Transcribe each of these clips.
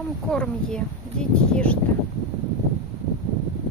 Там корм є, йдіть їжте.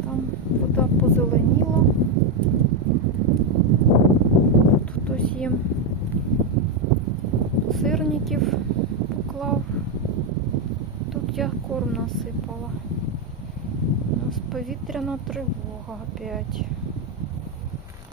Там вода позеленіла. Тут хтось їм сирників поклав. Тут я корм насипала. У нас повітряна тривога опять.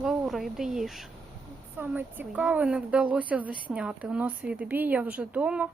Лаура, йди їж. Саме цікаве не вдалося засняти. У нас відбій, я вже вдома.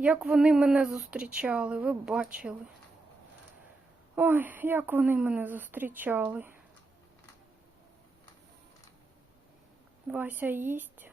Як вони мене зустрічали, ви бачили. Ой, як вони мене зустрічали. Вася їсть.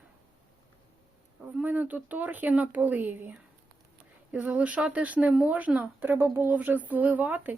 В мене тут торхи на поливі. І залишати ж не можна. Треба було вже зливати.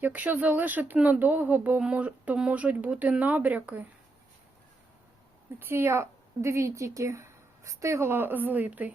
Якщо залишити надовго, бо то можуть бути набряки. Ці я дві тільки встигла злити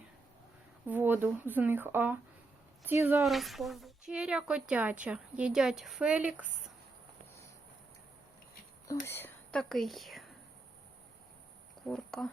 воду з них, а ці зараз. Черя котяча. Їдять Фелікс. Ось такий курка.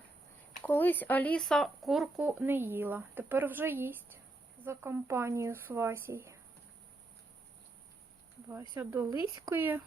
Колись Аліса курку не їла, тепер вже їсть за компанію з Васій. Вася долиськує.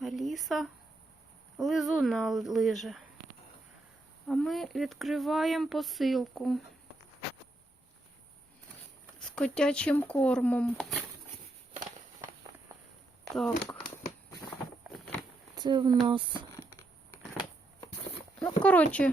Аліса лизуна лиже. А ми відкриваємо посилку з котячим кормом. Так, це в нас. Ну, коротше,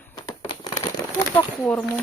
купа корму.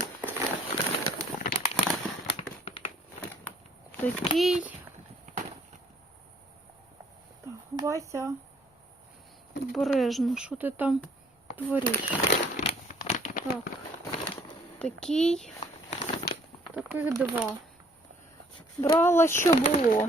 Такий. Так, Вася, обережно, що ти там твориш? Так, такий, таких два. Брала, що було.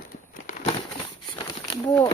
Бо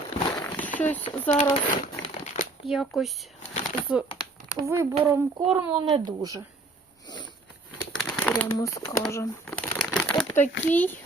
щось зараз якось з вибором корму не дуже. Прямо скажем. От такий.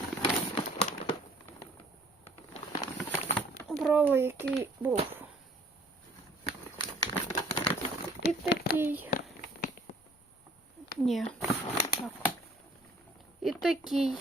Брала, який був. І такий. Ні, так. І такий.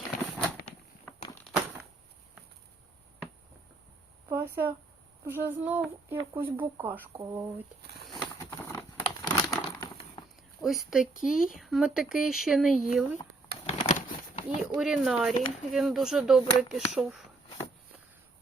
Вася вже знов якусь букашку ловить. Ось такий. Ми такий ще не їли. І урінарі. Він дуже добре пішов.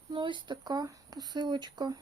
Ну, ось така посилочка,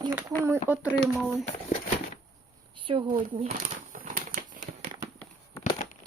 яку ми отримали сьогодні.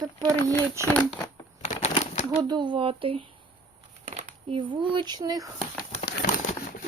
Тепер є чим годувати і вуличних,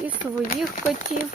і своїх котів.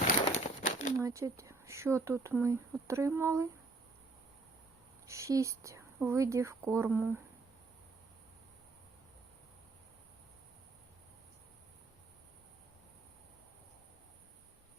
Значить, що тут ми отримали? Шість видів корму.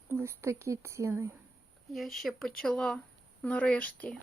Ось такі ціни. Я ще почала нарешті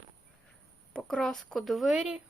покраску двері,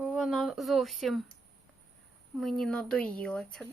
вона зовсім мені надоїла. Ця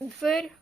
двері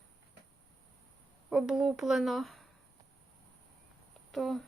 облуплена, то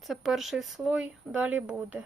це перший слой, далі буде.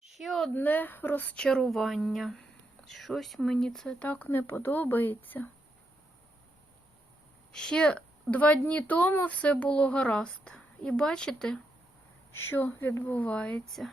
Ще одне розчарування. Щось мені це так не подобається. Ще два дні тому все було гаразд. І бачите, що відбувається?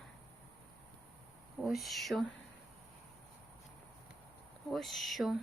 Ось що. Ось що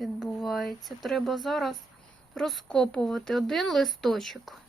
відбувається. Треба зараз розкопувати один листочок.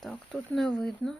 Так, тут не видно.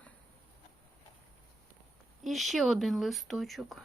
І ще один листочок.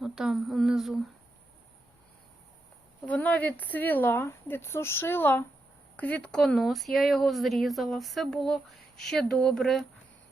Отам унизу. Вона відцвіла, відсушила квітконос, я його зрізала. Все було ще добре.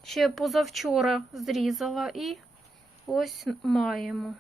Ще позавчора зрізала і ось маємо.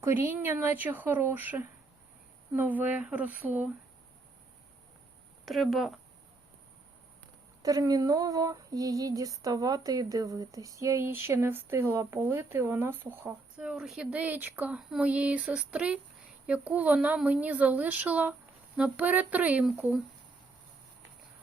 Коріння, наче хороше, нове росло. Треба терміново її діставати і дивитись. Я її ще не встигла полити, вона суха. Це орхідеєчка моєї сестри яку вона мені залишила на перетримку.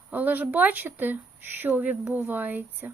Але ж бачите, що відбувається?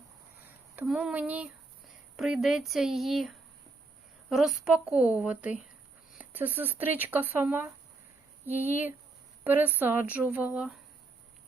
Тому мені прийдеться її розпаковувати. Це сестричка сама її пересаджувала.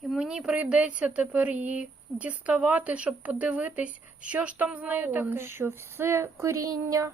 І мені прийдеться тепер її діставати, щоб подивитись, що ж там з нею таке. Що все коріння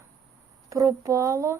пропало.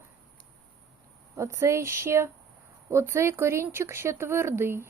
А цей ще, оцей корінчик ще твердий.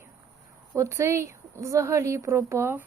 Оцей взагалі пропав.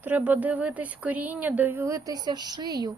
Треба дивитись коріння, дивитися шию.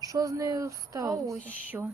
Що з нею сталося? А ось що.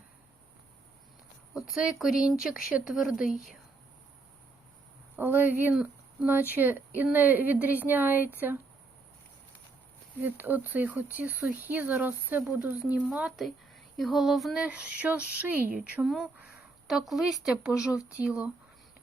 Оцей корінчик ще твердий. Але він наче і не відрізняється від оцих. Оці сухі. Зараз все буду знімати. І головне, що з шиєю. Чому так листя пожовтіло?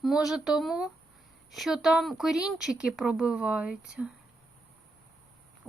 Може, тому, що там корінчики пробиваються.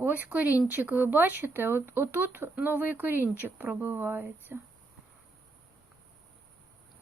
Ось корінчик, ви бачите? От, отут новий корінчик пробивається.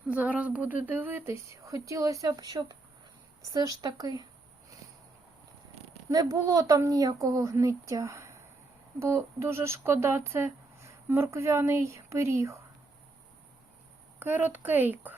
Зараз буду дивитись. Хотілося б, щоб все ж таки не було там ніякого гниття. Бо дуже шкода, це морквяний пиріг. Керот кейк.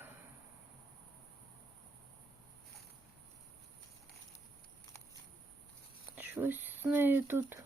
Щось з нею тут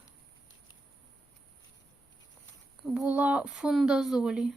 була фундазолі.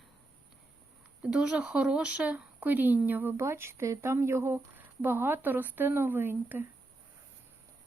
Дуже хороше коріння, ви бачите, там його багато росте новеньке.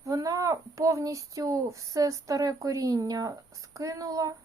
Вона повністю все старе коріння скинула,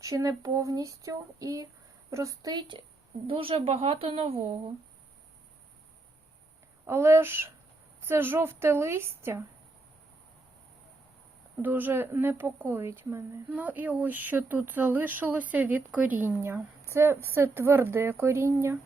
чи не повністю, і ростить дуже багато нового. Але ж це жовте листя дуже непокоїть мене. Ну і ось що тут залишилося від коріння. Це все тверде коріння,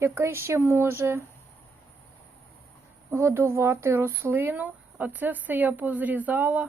яке ще може годувати рослину, а це все я позрізала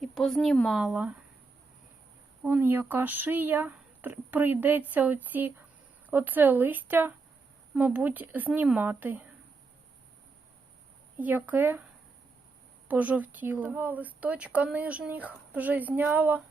і познімала. Вон яка шия, прийдеться оці, оце листя, мабуть, знімати, яке пожовтіло. Два листочка нижніх вже зняла.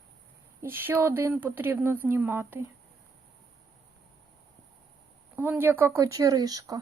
І ще один потрібно знімати. Вон яка кочеришка.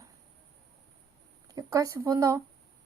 Якась вона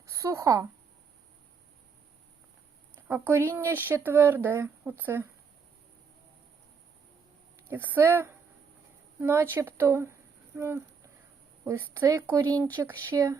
суха. А коріння ще тверде, оце. І все начебто, ну, ось цей корінчик ще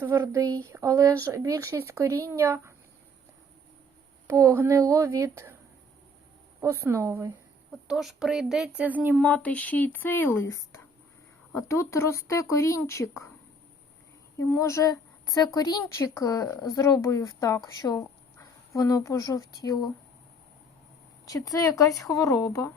твердий, але ж більшість коріння погнило від основи. Отож прийдеться знімати ще й цей лист. А тут росте корінчик. І може це корінчик е, зробив так, що воно пожовтіло. Чи це якась хвороба?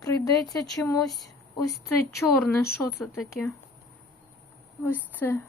Прийдеться чимось ось це чорне, що це таке? Ось це.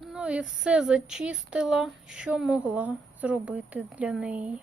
Ну і все зачистила, що могла зробити для неї.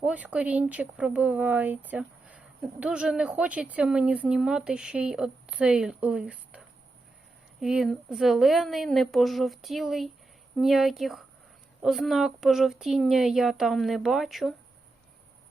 Ось корінчик пробивається. Дуже не хочеться мені знімати ще й оцей лист. Він зелений, не пожовтілий, ніяких ознак пожовтіння я там не бачу.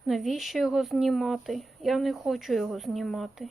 Навіщо його знімати? Я не хочу його знімати.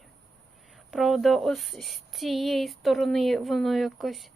Правда, ось з цієї сторони воно якось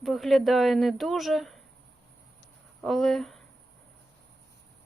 виглядає не дуже, але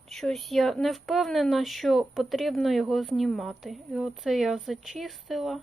щось я не впевнена, що потрібно його знімати. І оце я зачистила,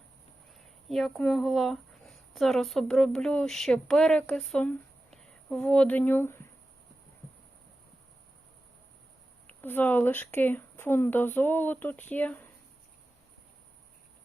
як могла. Зараз оброблю ще перекисом водню. Залишки фундазолу тут є.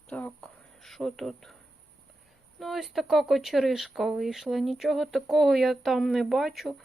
Так, що тут? Ну, ось така кочеришка вийшла. Нічого такого я там не бачу.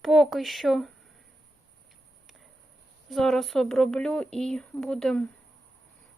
Поки що зараз оброблю і будем,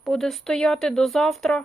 буде стояти до завтра,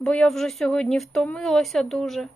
бо я вже сьогодні втомилася дуже.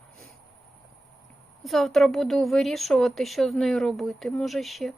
Завтра буду вирішувати, що з нею робити. Може, ще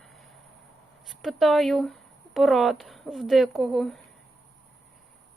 спитаю порад в декого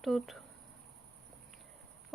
тут.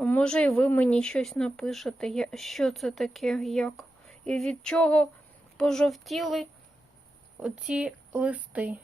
Може, і ви мені щось напишете, що це таке, як? І від чого пожовтіли оці листи?